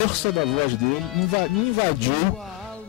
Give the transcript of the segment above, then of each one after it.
força da voz dele me invadiu,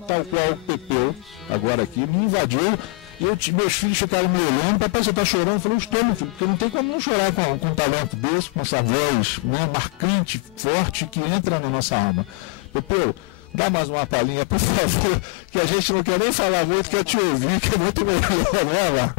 tal qual o Pepeu, agora aqui, me invadiu. E eu, meus filhos ficaram me olhando, papai, você está chorando? Eu falei, estou, meu filho, porque não tem como não chorar com, com um talento desse, com essa voz né, marcante, forte, que entra na nossa alma. Pepeu, dá mais uma palhinha, por favor, que a gente não quer nem falar muito, quer te ouvir, que é muito melhor, né, lá.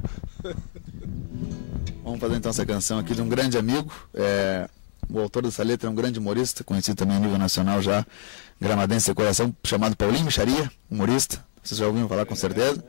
Vamos fazer então essa canção aqui de um grande amigo. É, o autor dessa letra é um grande humorista, conhecido também a nível nacional já, gramadense de coração, chamado Paulinho Micharia, humorista. Vocês já ouviram falar com certeza.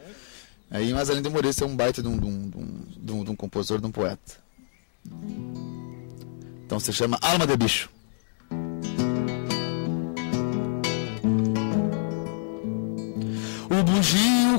Aí, mas além de humorista, é um baita de um, de um, de um, de um compositor, de um poeta. Então se chama Alma de Bicho.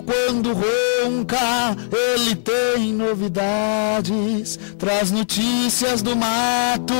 Quando ronca, ele tem novidades, traz notícias do mato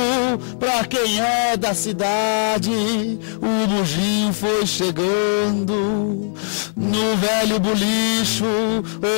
pra quem é da cidade. O bugio foi chegando no velho bolicho,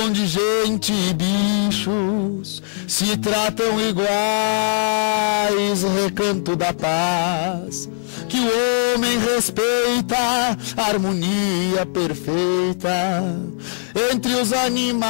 onde gente e bichos se tratam iguais, recanto da paz que o homem respeita a harmonia perfeita entre os animais.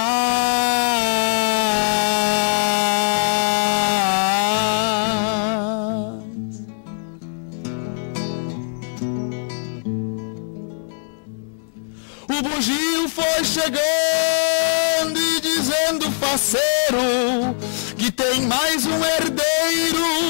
O bugio foi chegando e dizendo faceiro que tem mais um herdeiro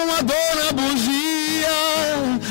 com a dona bugia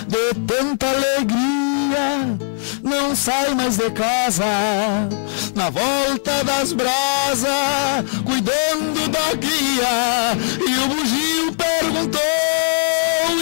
de tanta alegria não sai mais de casa na volta das brasas cuidando da guia e o bugio perguntou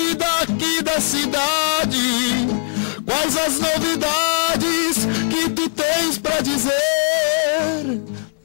e daqui da cidade quais as novidades que tu tens para dizer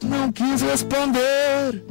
não quis responder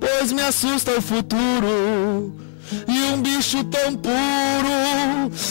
pois me assusta o futuro. E um bicho tão puro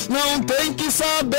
não tem que saber.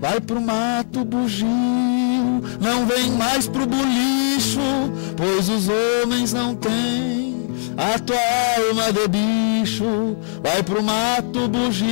Vai pro mato bugio, não vem mais pro bolicho, pois os homens não têm a tua alma de bicho vai pro mato bugio,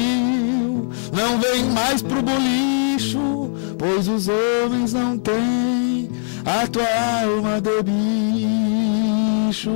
não vem mais pro bolicho, pois os homens não têm a tua alma de bicho.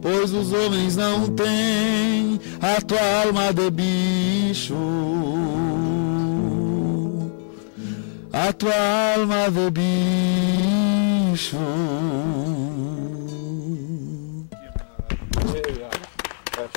Pois os homens não têm a tua alma de bicho. A tua alma de bicho.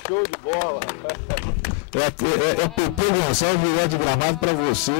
Show de bola. É, é, é Pepe Gonçalves Vilar de Gramado para você,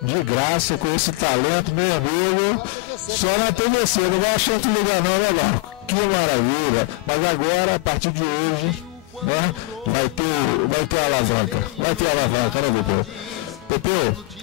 de graça, com esse talento, meu amigo. Só na TVC, não vai achar outro lugar não, né, Marco? Que maravilha. Mas agora, a partir de hoje, né, vai ter, vai ter alavanca. Vai ter alavanca, né, Pepe? Pepe,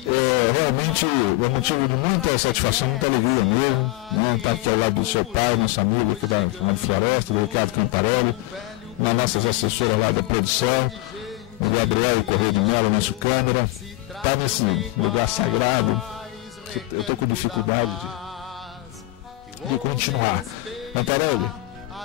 é, realmente é motivo de muita satisfação, muita alegria mesmo. Né, estar tá aqui ao lado do seu pai, nosso amigo aqui da, da Floresta, do Ricardo Camparelli nas nossas assessoras lá da produção, o Gabriel Correio de Melo, nosso câmera, está nesse lugar sagrado. Eu estou com dificuldade de, de continuar. Antarelli,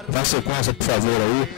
dá sequência, por favor, aí.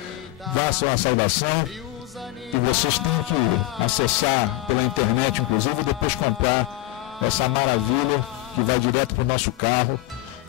Dá só uma saudação. E vocês têm que acessar pela internet, inclusive, e depois comprar essa maravilha que vai direto para o nosso carro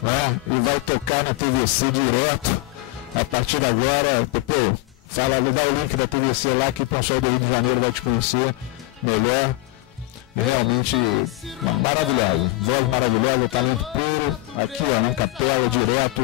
né? e vai tocar na TVC direto a partir de agora, Pepe, fala, dá o link da TVC lá que o pessoal do Rio de Janeiro vai te conhecer melhor. Realmente maravilhoso, voz maravilhosa, talento puro, aqui ó, na capela, direto.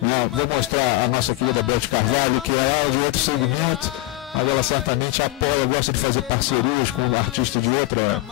Né? Vou mostrar a nossa querida Beth Carvalho, que é de outro segmento, mas ela certamente apoia, gosta de fazer parcerias com artistas de outra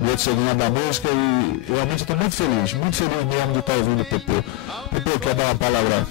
outro segmento da música e realmente estou muito feliz, muito feliz mesmo de estar ouvindo o Pepe. Pepe, quer dar uma palavra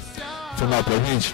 final pra gente?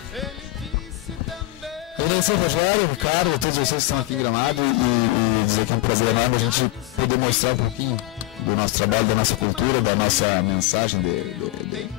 Agradecer ao Rogério, Ricardo, a todos vocês que estão aqui em Gramado e, e, dizer que é um prazer enorme a gente poder mostrar um pouquinho do nosso trabalho, da nossa cultura, da nossa mensagem de, de, de,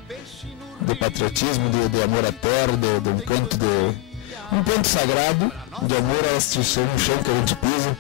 de patriotismo, de, de, amor à terra, de, um canto de um canto sagrado de amor a este chão, um chão que a gente pisa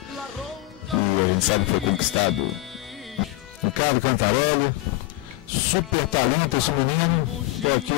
e a gente sabe que foi conquistado. Ricardo Cantarelli, super talento esse menino. Estou aqui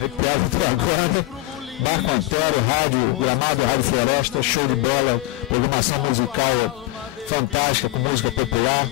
arrepiado até agora. Barco Antero, Rádio Gramado, Rádio Floresta, show de bola, programação musical fantástica com música popular.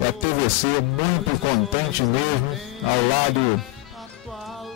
É a TVC, muito contente mesmo, ao lado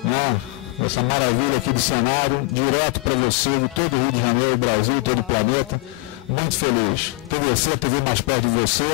né, dessa maravilha aqui do cenário, direto para você, de todo o Rio de Janeiro, Brasil, todo o planeta. Muito feliz. TVC, TV mais perto de você,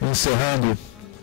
encerrando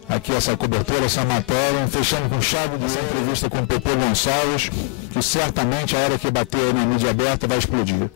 aqui essa cobertura, essa matéria, fechando com chave de entrevista com o Pepe Gonçalves, que certamente a hora que bater na mídia aberta vai explodir.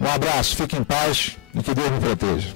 Um abraço, fique em paz e que Deus me proteja.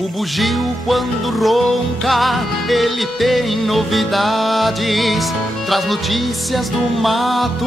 O bugio quando ronca, ele tem novidades. Traz notícias do mato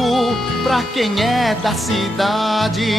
pra quem é da cidade.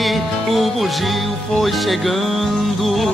O bugio foi chegando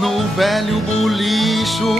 no velho bolicho,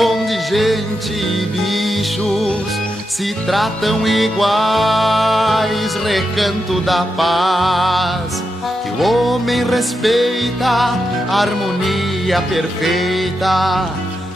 onde gente e bichos se tratam iguais. Recanto da paz o homem respeita a harmonia perfeita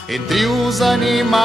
entre os animais.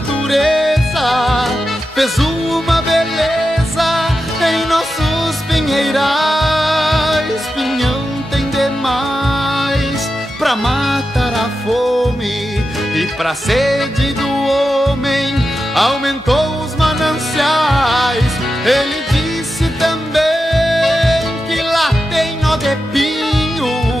Pra sede do homem aumentou os mananciais. Ele disse também que lá tem nó de pinho,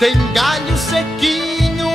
tem galho sequinho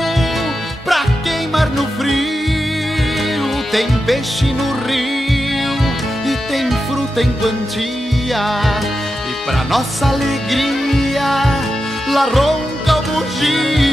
pra queimar no frio, tem peixe no rio e tem fruta em quantia. E pra nossa alegria, lá ronca o bugio.